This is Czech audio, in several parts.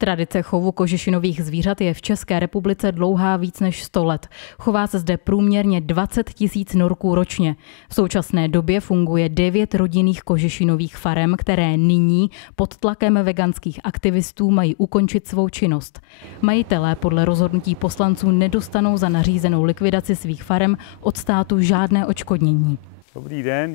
Tradice chovu kožešinových zvířat je v České republice dlouhá víc než 100 let. Chová se zde průměrně 20 tisíc norků ročně. V současné době funguje devět rodinných kožešinových farem, které nyní pod tlakem veganských aktivistů mají ukončit svou činnost. Majitelé podle rozhodnutí poslanců nedostanou za nařízenou likvidaci svých farem od státu žádné očkodnění. Dobrý den,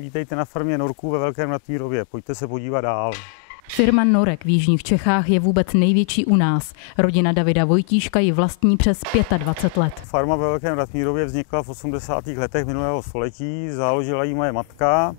vítejte na farmě norků ve Velkém Natmírově. Pojďte se podívat dál. Firma Norek v Jižních Čechách je vůbec největší u nás. Rodina Davida Vojtíška ji vlastní přes 25 let. Farma ve Velkém Ratmírově vznikla v 80. letech minulého století, založila ji moje matka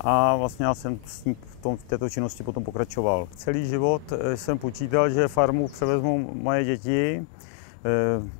a vlastně já jsem s ní v, tom, v této činnosti potom pokračoval. Celý život eh, jsem počítal, že farmu převezmou moje děti,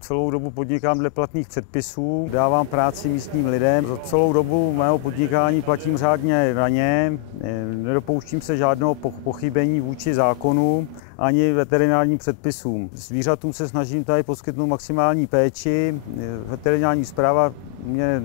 celou dobu podnikám dle platných předpisů, dávám práci místním lidem. Za celou dobu mého podnikání platím řádně daně, eh, nedopouštím se žádného pochybení vůči zákonu ani veterinárním předpisům. Zvířatům se snažím tady poskytnout maximální péči. Eh, veterinární zpráva mě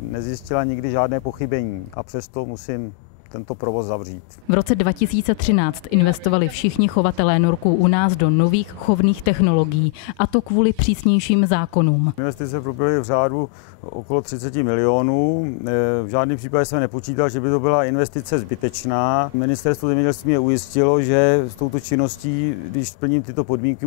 nezjistila nikdy žádné pochybení a přesto musím tento provoz zavřít. V roce 2013 investovali všichni chovatelé norků u nás do nových chovných technologií, a to kvůli přísnějším zákonům. Investice proběhly v řádu okolo 30 milionů. E, v žádném případě jsem nepočítal, že by to byla investice zbytečná. Ministerstvo zemědělství mě ujistilo, že s touto činností, když splním tyto podmínky,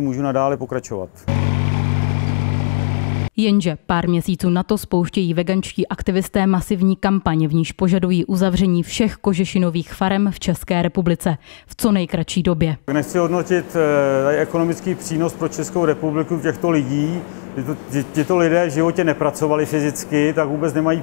můžu nadále pokračovat. Jenže pár měsíců na to spouštějí vegančtí aktivisté masivní kampaň, v níž požadují uzavření všech kožešinových farem v České republice v co nejkratší době. Nechci hodnotit eh, ekonomický přínos pro Českou republiku těchto lidí. Tyto lidé v životě nepracovali fyzicky, tak vůbec nemají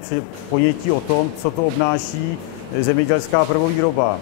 ponětí o tom, co to obnáší zemědělská prvovýroba.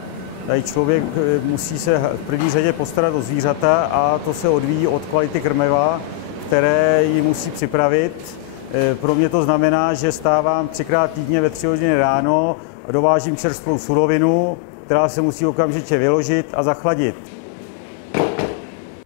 Tady člověk eh, musí se v první řadě postarat o zvířata a to se odvíjí od kvality krmeva, které ji musí připravit. E, pro mě to znamená, že stávám třikrát týdně ve tři hodiny ráno, dovážím čerstvou surovinu, která se musí okamžitě vyložit a zachladit.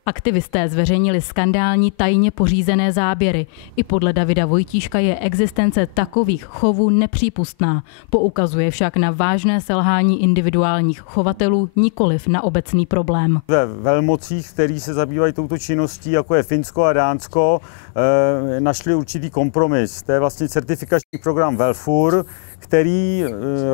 Aktivisté zveřejnili skandální tajně pořízené záběry. I podle Davida Vojtíška je existence takových chovů nepřípustná. Poukazuje však na vážné selhání individuálních chovatelů, nikoliv na obecný problém. Ve velmocích, který se zabývají touto činností, jako je Finsko a Dánsko, eh, našli určitý kompromis. To je vlastně certifikační program Velfur, který eh,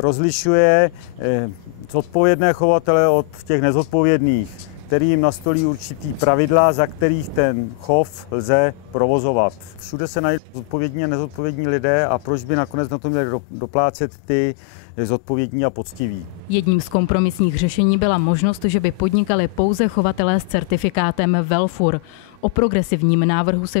rozlišuje eh, zodpovědné chovatele od těch nezodpovědných který jim nastolí určitý pravidla, za kterých ten chov lze provozovat. Všude se najdou zodpovědní a nezodpovědní lidé a proč by nakonec na to měli doplácet ty zodpovědní a poctiví. Jedním z kompromisních řešení byla možnost, že by podnikali pouze chovatelé s certifikátem Velfur. O progresivním návrhu se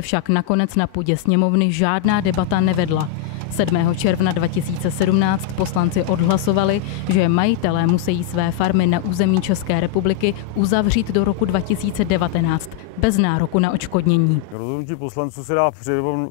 však nakonec na půdě sněmovny žádná debata nevedla. 7. června 2017 poslanci odhlasovali, že majitelé musí své farmy na území České republiky uzavřít do roku 2019 bez nároku na očkodnění. Rozhodnutí poslanců se dá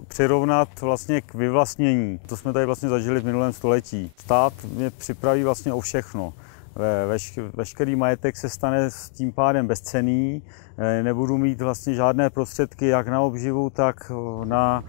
přirovnat vlastně k vyvlastnění. To jsme tady vlastně zažili v minulém století. Stát mě připraví vlastně o všechno. Veškerý majetek se stane s tím pádem bezcený, nebudu mít vlastně žádné prostředky jak na obživu, tak na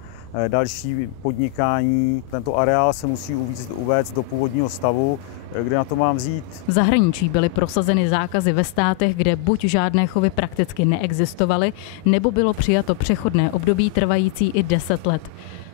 další podnikání. Tento areál se musí uvést, uvést do původního stavu, eh, kde na to mám vzít. V zahraničí byly prosazeny zákazy ve státech, kde buď žádné chovy prakticky neexistovaly, nebo bylo přijato přechodné období trvající i 10 let.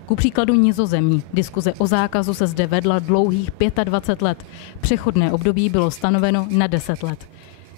Ku příkladu nizozemí. Diskuze o zákazu se zde vedla dlouhých 25 let. Přechodné období bylo stanoveno na 10 let.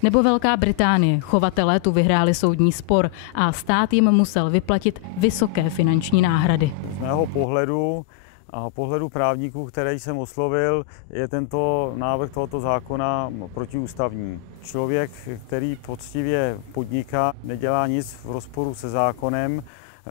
Nebo Velká Británie. Chovatelé tu vyhráli soudní spor a stát jim musel vyplatit vysoké finanční náhrady. Z mého pohledu a pohledu právníků, který jsem oslovil, je tento návrh tohoto zákona protiústavní. Člověk, který poctivě podniká, nedělá nic v rozporu se zákonem, eh,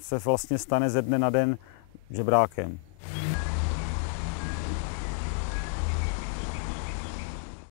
se vlastně stane ze dne na den žebrákem.